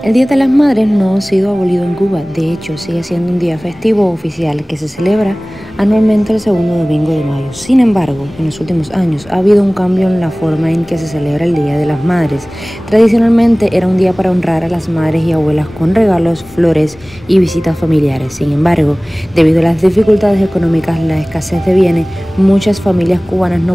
El Día de las Madres no ha sido abolido en Cuba, de hecho sigue siendo un día festivo oficial que se celebra anualmente el segundo domingo de mayo. Sin embargo, en los últimos años ha habido un cambio en la forma en que se celebra el Día de las Madres. Tradicionalmente era un día para honrar a las madres y abuelas con regalos, flores y visitas familiares. Sin embargo, debido a las dificultades económicas, la escasez de bienes, muchas familias cubanas no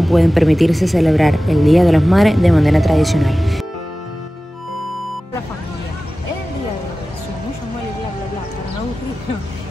pueden permitirse celebrar el Día de las Madres de manera tradicional.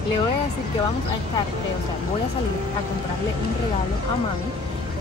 Le voy a decir que vamos a estar, eh, o sea, voy a salir a comprarle un regalo a mami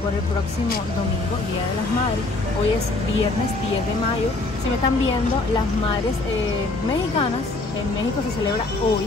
por el próximo domingo, Día de las Madres. Hoy es viernes 10 de mayo. Si me están viendo, las madres eh, mexicanas, en México se celebra hoy,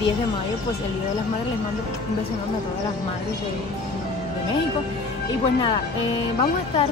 10 de mayo, pues el Día de las Madres. Les mando un beso enorme a todas las madres de, México. Y pues nada, eh, vamos a estar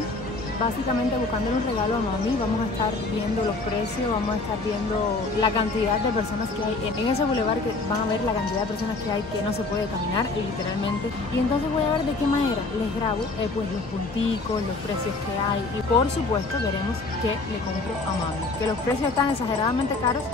básicamente buscándole un regalo a mami, vamos a estar viendo los precios, vamos a estar viendo la cantidad de personas que hay en, ese bulevar, que van a ver la cantidad de personas que hay que no se puede caminar literalmente. Y entonces voy a ver de qué manera les grabo eh, pues los punticos, los precios que hay y por supuesto veremos qué le compro a mami. Que los precios están exageradamente caros,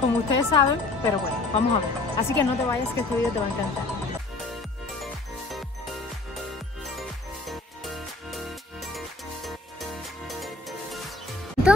como ustedes saben, pero bueno, vamos a ver. Así que no te vayas que este video te va a encantar.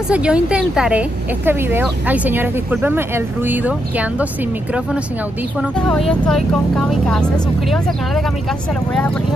Entonces yo intentaré este video, ay señores discúlpenme el ruido que ando sin micrófono, sin audífono. Hoy estoy con Kamikaze, suscríbanse al canal de Kamikaze, se los voy a dejar por aquí,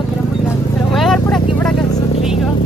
se los voy a dejar por aquí para que se suscriban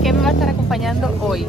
Que me va a estar acompañando hoy.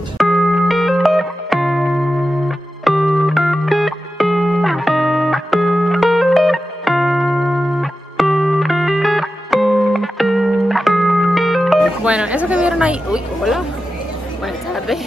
Bueno, eso que vieron ahí, uy, hola, buenas tardes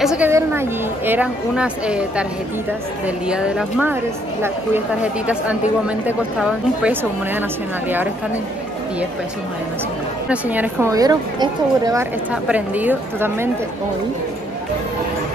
eso que vieron allí eran unas eh, tarjetitas del Día de las Madres, las, cuyas tarjetitas antiguamente costaban un peso moneda nacional y ahora están en 10 pesos moneda nacional. Bueno señores, como vieron, este bulevar está prendido totalmente hoy.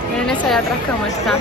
Miren ese de atrás cómo está.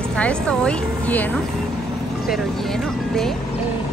Está esto hoy lleno, pero lleno de... Eh,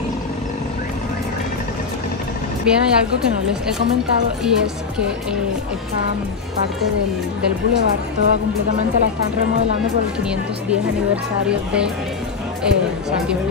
Bien, hay algo que no les he comentado y es que eh, esta parte del, del boulevard toda completamente la están remodelando por el 510 aniversario de eh, Santiago.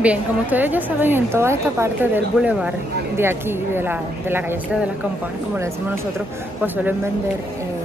Bien, como ustedes ya saben, en toda esta parte del boulevard de aquí, de la, de la de las campanas, como le decimos nosotros, pues suelen vender eh,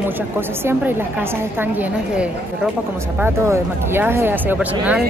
muchas cosas siempre y las casas están llenas de, ropa como zapatos, de maquillaje, aseo personal.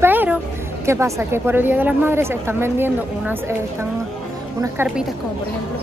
Pero, ¿qué pasa? Que por el Día de las Madres están vendiendo unas, eh, están unas carpitas como por ejemplo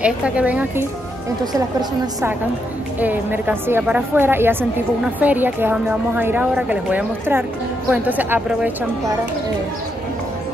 esta que ven aquí. Entonces las personas sacan eh, mercancía para afuera y hacen tipo una feria, que es donde vamos a ir ahora, que les voy a mostrar. Pues entonces aprovechan para, eh,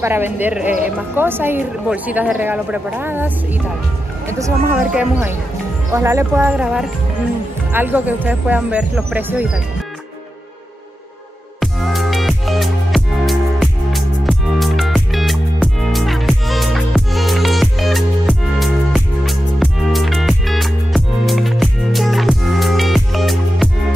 para vender más cosas y bolsitas de regalo preparadas y tal. Entonces vamos a ver qué vemos ahí. Ojalá le pueda grabar mm, algo que ustedes puedan ver los precios y tal.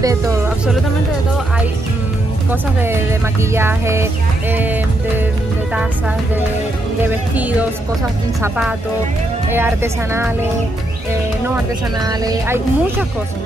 De todo, absolutamente de todo. Hay mm, cosas de, maquillaje, em, de, tazas, de, vestidos, cosas, zapatos, eh, artesanales, eh, no artesanales, hay muchas cosas.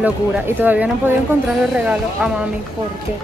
Locura y todavía no he podido encontrar el regalo a mami porque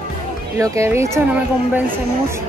lo que he visto no me convence mucho.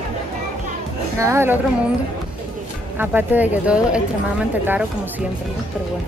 Nada del otro mundo. Aparte de que todo es extremadamente caro como siempre. Pero bueno.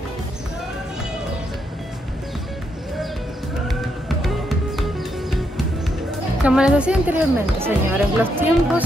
Como les decía anteriormente, señores, los tiempos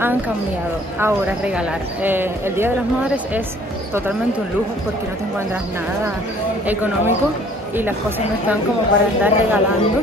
han cambiado. Ahora regalar eh, el Día de las Madres es totalmente un lujo porque no te encuentras nada económico y las cosas no están como para estar regalando.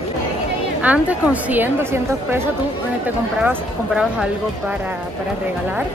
Antes con 100, 200 pesos tú eh, te comprabas, comprabas algo para, para regalar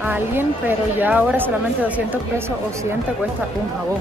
a alguien, pero ya ahora solamente 200 pesos o 100 te cuesta un jabón.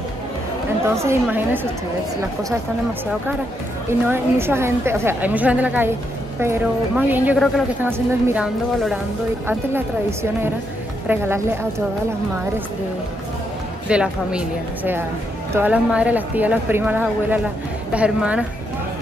Entonces imagínense ustedes, las cosas están demasiado caras y no hay mucha gente, o sea, hay mucha gente en la calle, pero más bien yo creo que lo que están haciendo es mirando, valorando. Y antes la tradición era regalarle a todas las madres de, de la familia, o sea, todas las madres, las tías, las primas, las abuelas, las, hermanas,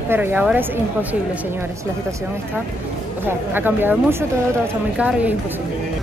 pero ya ahora es imposible, señores. La situación está, o sea, ha cambiado mucho, todo, todo está muy caro y es imposible.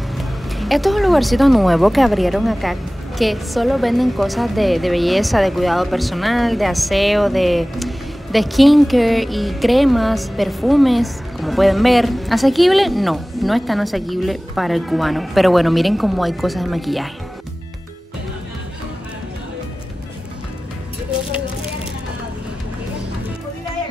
Esto es un lugarcito nuevo que abrieron acá que solo venden cosas de, de belleza, de cuidado personal, de aseo, de, de skincare y cremas, perfumes, como pueden ver. ¿Asequible? No, no es tan asequible para el cubano. Pero bueno, miren cómo hay cosas de maquillaje.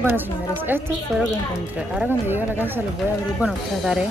Bueno, señores, esto fue lo que encontré. Ahora cuando llegue a la casa los voy a abrir. Bueno, trataré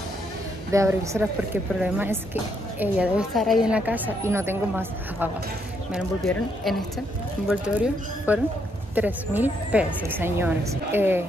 de abrírselos porque el problema es que ella debe estar ahí en la casa y no tengo más java. Me lo envolvieron en este envoltorio. Fueron 3 mil pesos, señores. Eh,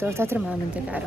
todo está extremadamente caro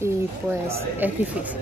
y pues es difícil.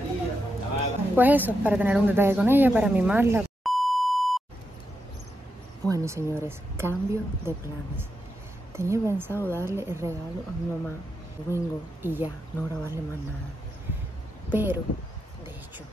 Pues eso, para tener un detalle con ella, para mimarla. Bueno, señores, cambio de planes. Tenía pensado darle el regalo a mi mamá domingo y ya, no grabarle más nada. Pero, de hecho,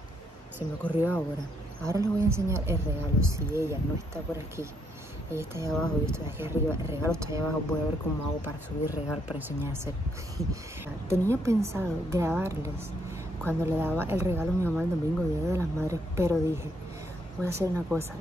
se me ocurrió ahora. Ahora les voy a enseñar el regalo si ella no está por aquí. Ella está ahí abajo, yo estoy aquí arriba. El regalo está ahí abajo. Voy a ver cómo hago para subir el regalo, para enseñárselo. Tenía pensado grabarles cuando le daba el regalo a mi mamá el domingo, Día de las Madres, pero dije, voy a hacer una cosa.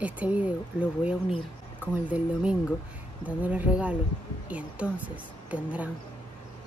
Este video lo voy a unir con el del domingo, dándole el regalo, y entonces tendrán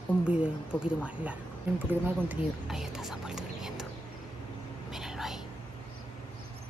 un video un poquito más largo, un poquito más de contenido. Ahí está Samuel durmiendo. Mírenlo ahí.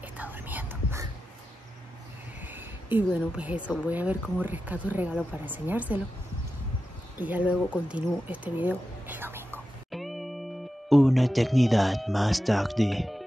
Está durmiendo. Y bueno, pues eso, voy a ver cómo rescato el regalo para enseñárselo. Y ya luego continúo este video el domingo. Una eternidad más tarde.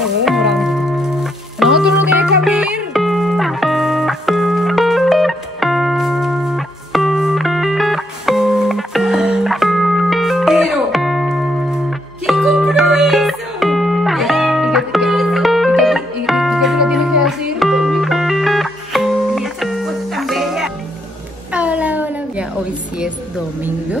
Ya hoy sí es domingo,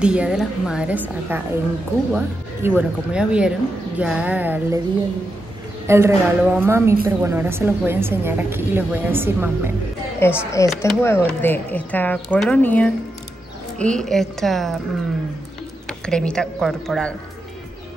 Día de las Madres acá en Cuba. Y bueno, como ya vieron, ya le di el, el regalo a mami, pero bueno, ahora se los voy a enseñar aquí y les voy a decir más o menos. Es este juego de esta colonia y esta mm, cremita corporal.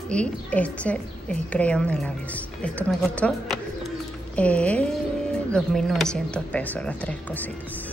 Y este eh, crayón de labios. Esto me costó eh, 2.900 pesos las tres cositas.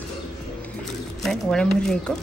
¿Ven? Huele muy rico.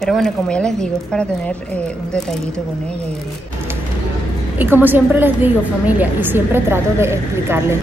Pero bueno, como ya les digo, es para tener eh, un detallito con ella y. Y como siempre les digo, familia, y siempre trato de explicarles,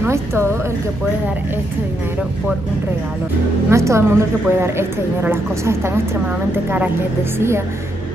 no es todo el que puede dar este dinero por un regalo. No es todo el mundo el que puede dar este dinero. Las cosas están extremadamente caras. Les decía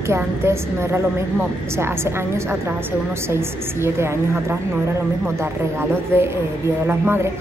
que antes no era lo mismo, o sea, hace años atrás, hace unos 6, 7 años atrás, no era lo mismo dar regalos de eh, Día de las Madres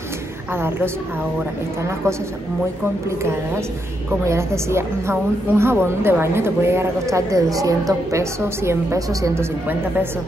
a darlos ahora. Están las cosas muy complicadas. Como ya les decía, un jabón, un jabón de baño te puede llegar a costar de 200 pesos, 100 pesos, 150 pesos.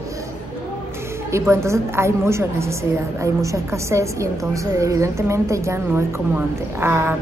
Y pues entonces hay mucha necesidad, hay mucha escasez y entonces evidentemente ya no es como antes. Ah,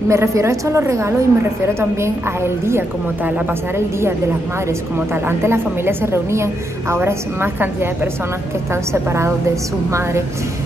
me refiero a esto a los regalos y me refiero también a el día como tal, a pasar el día de las madres como tal. Antes las familias se reunían, ahora es más cantidad de personas que están separados de sus madres,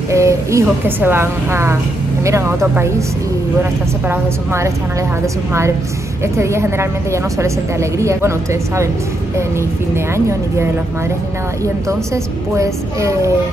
eh, hijos que se van a, miran a otro país y bueno, están separados de sus madres, están alejados de sus madres. Este día generalmente ya no suele ser de alegría, bueno, ustedes saben, eh, ni fin de año, ni Día de las Madres, ni nada. Y entonces, pues, eh,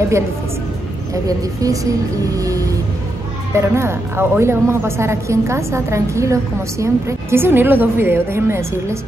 es bien difícil, es bien difícil y Pero nada, hoy le vamos a pasar aquí en casa, tranquilos, como siempre. Quise unir los dos videos, déjenme decirles.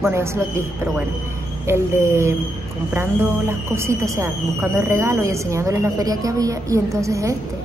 Bueno, ya se los dije, pero bueno. El de comprando las cositas, o sea, buscando el regalo y enseñándoles la feria que había. Y entonces este.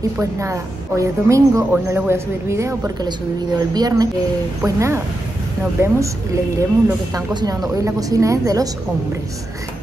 Y pues nada, hoy es domingo, hoy no les voy a subir video porque les subí video el viernes. Eh, pues nada, nos vemos y les diremos lo que están cocinando. Hoy la cocina es de los hombres.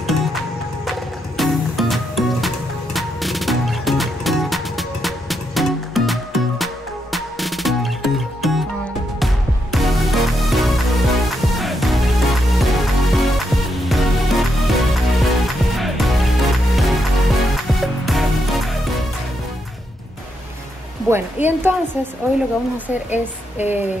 entonces hoy lo que vamos a hacer es, eh,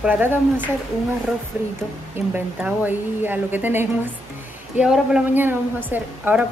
por la tarde vamos a hacer un arroz frito inventado ahí a lo que tenemos. Y ahora por la mañana vamos a hacer, ahora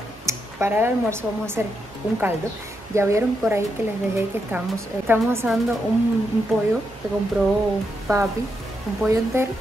para el almuerzo vamos a hacer un caldo. Ya vieron por ahí que les dejé que estamos, eh, estamos asando un, pollo que compró papi, un pollo entero.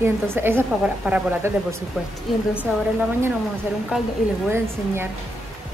Y entonces eso es para, para por la tarde, por supuesto. Y entonces ahora en la mañana vamos a hacer un caldo y les voy a enseñar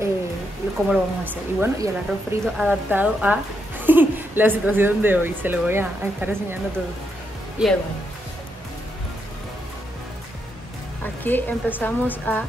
eh, cómo lo vamos a hacer. Y bueno, y el arroz frito adaptado a la situación de hoy. Se lo voy a, estar enseñando todo. Y bueno. Aquí empezamos a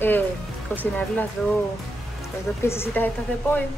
eh, cocinar las dos, las dos piececitas estas de pollo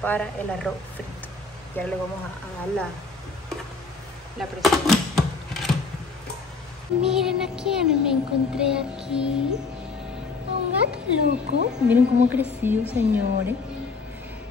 para el arroz frito. Y ahora le vamos a, dar la, la presión. Miren a quién me encontré aquí. A un gato loco. Miren cómo ha crecido, señores.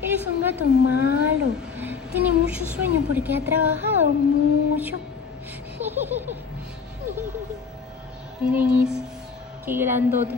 Eres un gato malo. Tiene mucho sueño porque ha trabajado mucho. Miren eso. Qué grandote.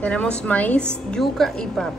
Tenemos maíz, yuca y papa.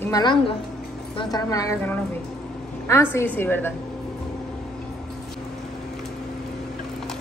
¿Y malanga? ¿Dónde están las malangas que no las vi? Ah, sí, sí, verdad.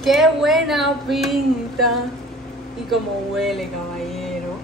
¡Qué buena pinta! Y como huele, caballero.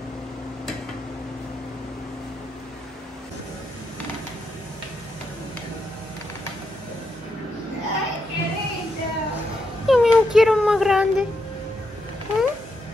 Yo me quiero más grande. ¿Eh?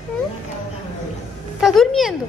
¿Eh? ¿Está durmiendo?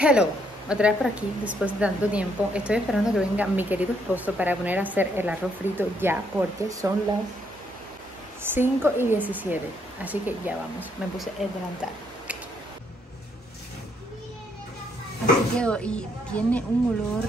Hello, otra vez por aquí, después de tanto tiempo. Estoy esperando que venga mi querido esposo para poner a hacer el arroz frito ya, porque son las 5 y 17. Así que ya vamos, me puse el delantal. Así quedó y tiene un olor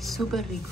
súper rico.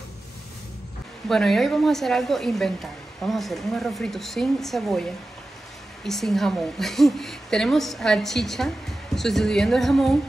Bueno, y hoy vamos a hacer algo inventado. Vamos a hacer un arroz frito sin cebolla y sin jamón. Tenemos salchicha sustituyendo el jamón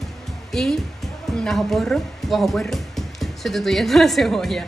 y un ajo porro o ajo puerro sustituyendo la cebolla.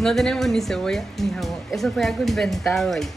No tenemos ni cebolla ni jabón. Eso fue algo inventado ahí.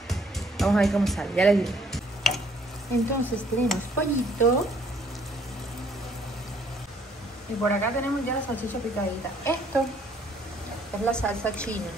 Vamos a ver cómo sale, ya les digo. Entonces tenemos pollito. Y por acá tenemos ya la salchicha picadita. Esto es la salsa china.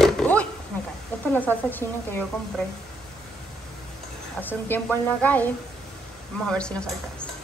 Uy, me cae. Esta es la salsa china que yo compré hace un tiempo en la calle. Vamos a ver si nos alcanza.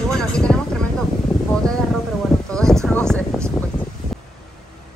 Y bueno, aquí tenemos tremendo bote de arroz, pero bueno, todo esto lo hacer, por supuesto.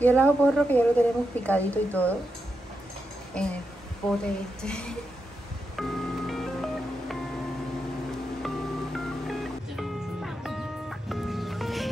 Y el ajo porro que ya lo tenemos picadito y todo en el pote este.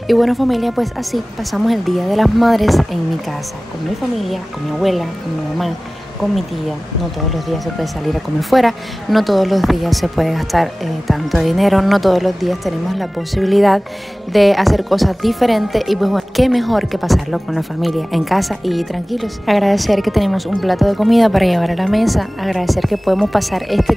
Y bueno familia, pues así pasamos el Día de las Madres en mi casa, con mi familia, con mi abuela, con mi mamá, con mi tía. No todos los días se puede salir a comer fuera, no todos los días se puede gastar eh, tanto dinero, no todos los días tenemos la posibilidad de hacer cosas diferentes y pues bueno, qué mejor que pasarlo con la familia en casa y tranquilos. Agradecer que tenemos un plato de comida para llevar a la mesa, agradecer que podemos pasar este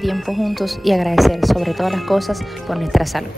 tiempo juntos y agradecer sobre todas las cosas por nuestra salud.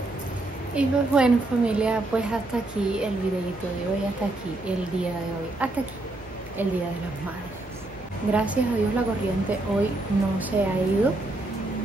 Y pues bueno familia, pues hasta aquí el videito de hoy, hasta aquí el día de hoy, hasta aquí el día de las madres. Gracias a Dios la corriente hoy no se ha ido.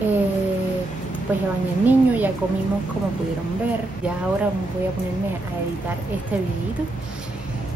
Eh, pues ya bañé al niño, ya comimos como pudieron ver. Ya ahora voy a ponerme a editar este videito.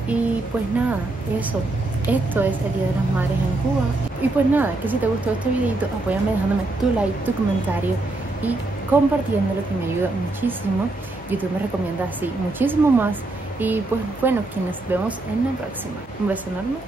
Y pues nada, eso. Esto es el Día de las Madres en Cuba. Y pues nada, que si te gustó este videito, apóyame dejándome tu like, tu comentario y compartiendo lo que me ayuda muchísimo. YouTube me recomienda así muchísimo más. Y pues bueno, que nos vemos en la próxima. Un beso enorme.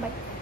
Bye.